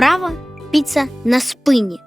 Вправа піца на спині.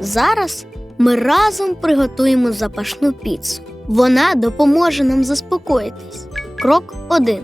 Зараз ми разом приготуємо запашну піцу. Вона допоможе нам заспокоїтись. Крок 1.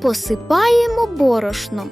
Посипаємо борошном.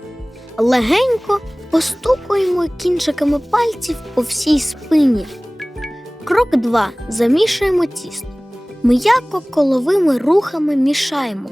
Легенько постукуємо кінчиками пальців по всій спині. Крок 2. Замішуємо тісто. М'яко коловими рухами мішаємо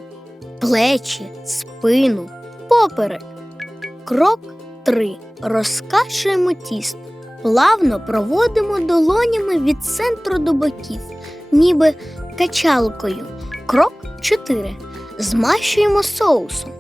плечі, спину, поперек. Крок 3. Розкачуємо тісто. Плавно проводимо долонями від центру до боків, ніби качалкою. Крок 4. Змащуємо соусом.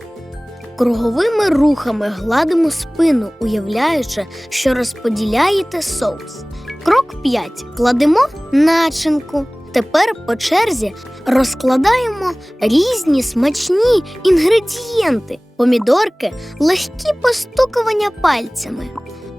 Круговими рухами гладимо спину, уявляючи, що розподіляєте соус. Крок 5. Кладемо начинку. Тепер по черзі розкладаємо різні смачні інгредієнти, помідорки, легкі постукування пальцями,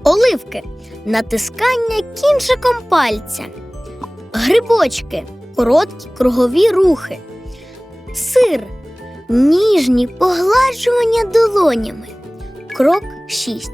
оливки, натискання кінчиком пальця, грибочки, короткі кругові рухи, сир, ніжні погладжування долонями. Крок 6.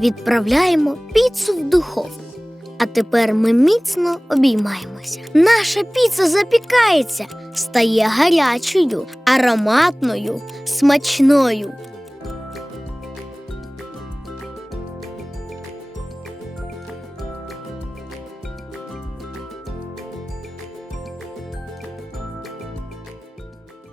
Відправляємо піцу в духовку. А тепер ми міцно обіймаємося. Наша піца запікається, стає гарячою, ароматною, смачною.